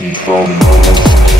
control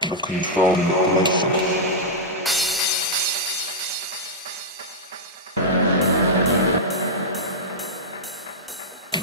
Control my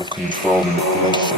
Control my Control my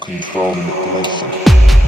control my Control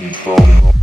Control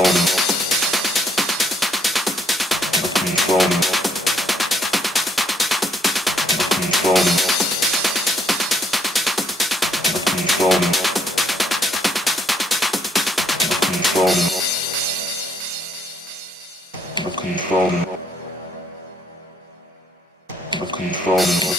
control.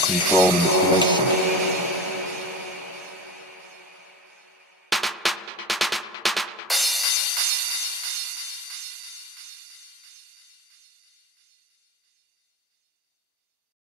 Control manipulation.